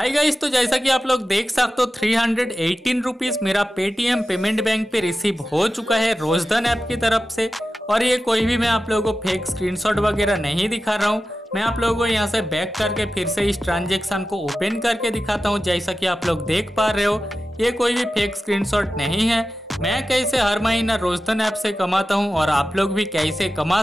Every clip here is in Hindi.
हाय गाइस तो जैसा कि आप लोग देख सकते हो थ्री हंड्रेड एटीन रुपीज़ मेरा पेटीएम पेमेंट बैंक पे रिसीव हो चुका है रोजधन ऐप की तरफ़ से। और ये कोई भी मैं आप लोगों को फेक स्क्रीनशॉट वगैरह नहीं दिखा रहा हूँ। मैं आप लोगों को यहाँ से बैक करके फिर से इस ट्रांजेक्शन को ओपन करके दिखाता हूँ, जैसा कि आप लोग देख पा रहे हो। ये कोई भी फेक स्क्रीनशॉट नहीं है। मैं कैसे हर महीना रोजधन ऐप से कमाता हूँ और आप लोग भी कैसे कमा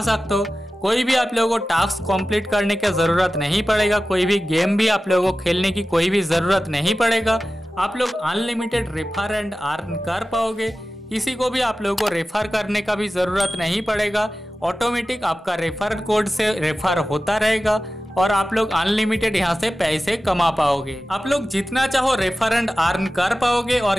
सकते हो? कोई भी आप लोगों को टास्क कंप्लीट करने की ज़रूरत नहीं पड़ेगा, कोई भी गेम भी आप लोगों को खेलने की कोई भी ज़रूरत नहीं पड़ेगा। आप लोग अनलिमिटेड रेफर एंड अर्न कर पाओगे। किसी को भी आप लोगों को रेफर करने का भी ज़रूरत नहीं पड़ेगा। ऑटोमेटिक आपका रेफर कोड से रेफर होता रहेगा और आप लोग अनलिमिटेड यहाँ से पैसे कमा पाओगे। आप लोग जितना चाहो रेफर एंड अर्न कर पाओगे और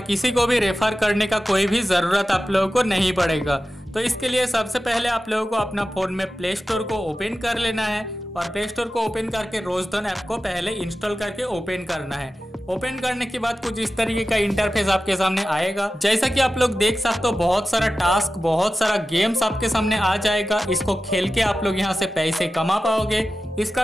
किसी को भी रेफर करने का कोई भी ज़रूरत आप लोगों को नहीं पड़ेगा। तो इसके लिए सबसे पहले आप लोगों को अपना फ़ोन में प्ले स्टोर को ओपन कर लेना है और प्ले स्टोर को ओपन करके रोजधन ऐप को पहले इंस्टॉल करके ओपन करना है। ओपन करने के बाद कुछ इस तरीके का इंटरफेस आपके सामने आएगा। जैसा कि आप लोग देख सकते हो, बहुत सारा टास्क बहुत सारा गेम्स आपके सामने आ जाएगा। इसको खेल के आप लोग यहाँ से पैसे कमा पाओगे। इसका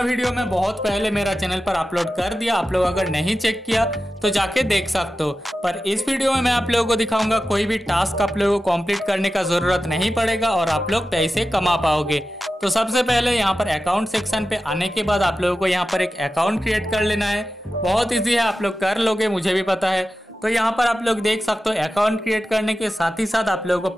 वीडियो मैं बहुत पहले मेरा चैनल पर अपलोड कर दिया। आप लोग अगर नहीं चेक किया तो जाके देख सकते हो। पर इस वीडियो में मैं आप लोगों को दिखाऊँगा, कोई भी टास्क आप लोगों को कंप्लीट करने का ज़रूरत नहीं पड़ेगा और आप लोग पैसे कमा पाओगे। तो सबसे पहले यहाँ पर अकाउंट सेक्शन पे आने के बाद आप लोगों को यहाँ पर एक अकाउंट क्रिएट कर लेना है। बहुत ईजी है, आप लोग कर लोगे, मुझे भी पता है। तो यहाँ पर आप लोग देख सकते हो अकाउंट क्रिएट करने के साथ ही साथ आप लोगों को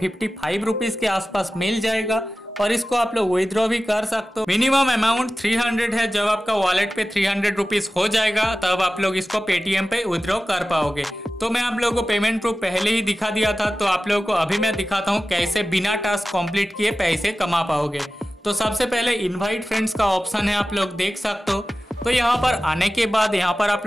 फिफ्टी फाइव के आसपास मिल जाएगा। और इसको आप लोग विद्रॉ भी कर सकते हो। मिनिमम अमाउंट 300 है। जब आपका वॉलेट पे 300 रुपीस हो जाएगा, तब आप लोग इसको पेटीएम पे विद्रॉ कर पाओगे। तो मैं आप लोगों को पेमेंट प्रूफ पहले ही दिखा दिया था तो आप लोगों को अभी मैं दिखाता हूँ कैसे बिना टास्क कंप्लीट किए पैसे कमा पाओगे। तो सबसे पहले इनवाइट फ्रेंड्स का ऑप्शन है, आप लोग देख सकते हो। तो यहाँ पर आने के बाद यहाँ पर आप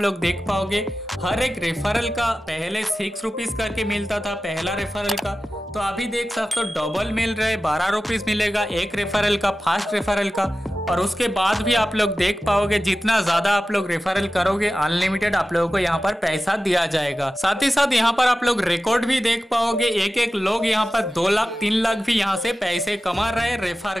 लोग देख पाओगे, हर एक रेफरल का पहले सिक्स रुपीज़ करके मिलता था, पहला रेफरल का। तो अभी देख सकते हो डबल मिल रहे बारह रुपीज़ मिलेगा, एक रेफरल का फास्ट रेफरल का। और उसके बाद भी आप लोग देख पाओगे, जितना ज़्यादा आप लोग रेफरल करोगे अनलिमिटेड आप लोगों को यहाँ पर पैसा दिया जाएगा। साथ ही साथ यहाँ पर आप लोग रिकॉर्ड भी देख पाओगे एक एक लोग यहाँ पर दो लाख, तीन लाख भी यहाँ से पैसे कमा रहे रेफर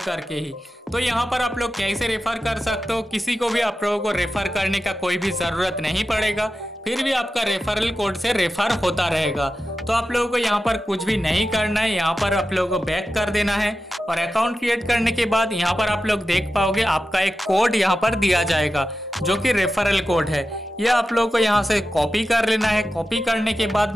करके ही। तो यहाँ पर आप लोग कैसे रेफर कर सकते हो? किसी को भी आप लोगों को रेफर करने का कोई भी ज़रूरत नहीं पड़ेगा। फिर भी आपका रेफरल कोड से रेफर होता रहेगा। तो आप लोगों को यहाँ पर कुछ भी नहीं करना है, यहाँ पर आप लोगों को बैक कर देना है और अकाउंट क्रिएट करने के बाद यहाँ पर आप लोग देख पाओगे आपका एक कोड यहाँ पर दिया जाएगा, जो कि रेफरल कोड है। ये आप लोगों को यहाँ से कॉपी कर लेना है। कॉपी करने के बाद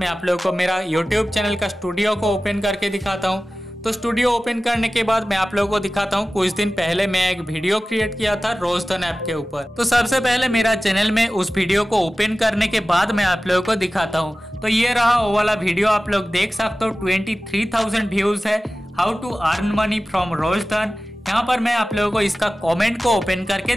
मैं आप लोगों को मेरा यूट्यूब चैनल का स्टूडियो को ओपन करके दिखाता हूँ। तो स्टूडियो ओपन करने के बाद मैं आप लोगों को दिखाता हूँ, कुछ दिन पहले मैं एक वीडियो क्रिएट किया था रोजधन ऐप के ऊपर। तो सबसे पहले मेरा चैनल में उस वीडियो को ओपन करने के बाद मैं आप लोगों को दिखाता हूँ। तो ये रहा वो वाला वीडियो आप लोग देख सकते हो ट्वेंटी थ्री थाउज़ेंड व्यूज़ है। How to earn money from Rozdhan. यहाँ पर मैं आप लोगों को इसका कमेंट को ओपन करके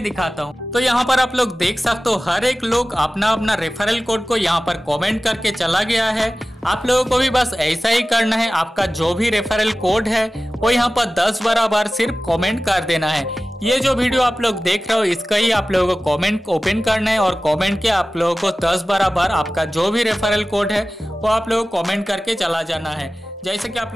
दिखाता हूँ। तो यहाँ पर आप लोग देख सकते हो, हर एक लोग अपना अपना रेफरल कोड को यहाँ पर कमेंट करके चला गया है। आप लोगों को भी बस ऐसा ही करना है, आपका जो भी रेफरल कोड है, वो यहाँ पर दस बारह बार सिर्फ़ कमेंट कर देना है। ये जो वीडियो आप लोग देख रहे हो, इसका ही आप लोगों को कमेंट ओपन करना है और कमेंट के आप लोगों को दस बारह बार आपका जो भी रेफरल कोड है, वो आप लोगों कमेंट करके चला जाना है। जैसे कि आप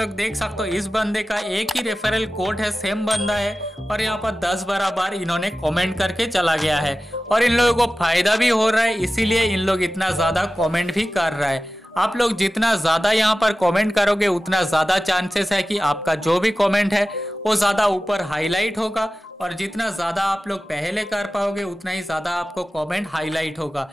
लोग देख सकते हो, इस बंदे का एक ही रेफरल कोड है सेम बंदा है, और यहाँ पर दस बारह बार इन्होंने कमेंट करके चला गया है। और इन लोगों को फ़ायदा भी हो रहा है, इसीलिए इन लोग इतना ज़्यादा कमेंट भी कर रहा है। आप लोग जितना ज़्यादा यहाँ पर कमेंट करोगे, उतना ज़्यादा चांसेस है कि आपका जो भी कमेंट है, वो ज़्यादा ऊपर हाईलाइट होगा। और जितना ज़्यादा आप लोग पहले कर पाओगे, उतना ही ज़्यादा आपको कमेंट हाईलाइट होगा।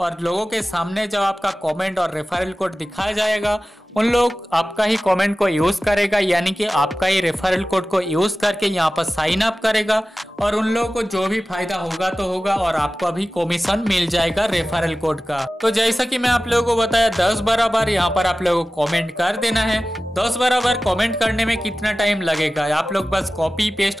और लोगों के सामने जब आपका कमेंट और रेफरल कोड दिखाया जाएगा, उन लोग आपका ही कमेंट को यूज़ करेगा, यानी कि आपका ही रेफरल कोड को यूज़ करके यहाँ पर साइन अप करेगा और उन लोगों को जो भी फ़ायदा होगा तो होगा और आपको अभी कमीशन मिल जाएगा रेफरल कोड का। तो जैसा कि मैं आप लोगों को बताया, दस बारह बार यहाँ पर आप लोगों को कॉमेंट कर देना है। दस बारह बार कॉमेंट करने में कितना टाइम लगेगा? आप लोग बस कॉपी पेस्ट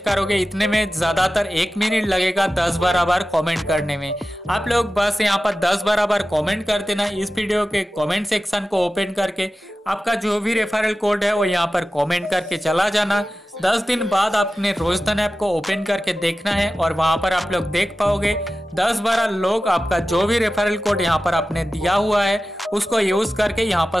करोगे, इतने में ज़्यादातर एक मिनट लगेगा दस बारह बार कॉमेंट करने में। आप लोग बस यहाँ पर दस बारह बार कॉमेंट कर देना इस वीडियो के कॉमेंट सेक्शन को ओपन करके। आपका जो भी रेफरल कोड है, वो यहाँ पर कमेंट करके चला जाना। दस दिन बाद आपने रोजधन ऐप को ओपन करके देखना है और वहाँ पर आप लोग देख पाओगे। दस बारह लोग आपका जो भी रेफरल कोड यहाँ पर आपने दिया हुआ है, उसको यूज़ करके यहाँ पर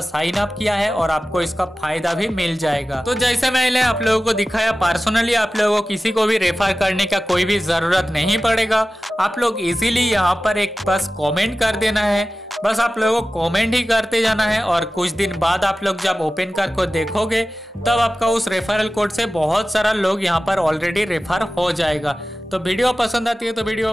साइन अप किया है और आपको इसका फ़ायदा भी मिल जाएगा। तो जैसे मैंने आप लोगों को दिखाया पर्सनली आप लोगों को किसी को भी रेफर करने का कोई भी ज़रूरत नहीं पड़ेगा। आप लोग इजीली यहाँ पर एक बस कमेंट कर देना है। बस आप लोगों को कमेंट ही करते जाना है और कुछ दिन बाद आप लोग जब ओपन कर को देखोगे, तब आपका उस रेफरल कोड से बहुत सारा लोग यहाँ पर ऑलरेडी रेफर हो जाएगा। तो वीडियो पसंद आती है तो वीडियो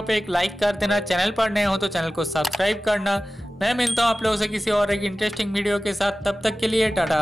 पे एक लाइक कर देना। चैनल पर नए हो तो चैनल को सब्सक्राइब करना। मैं मिलता हूँ आप लोगों से किसी और एक इंटरेस्टिंग वीडियो के साथ। तब तक के लिए, टाटा।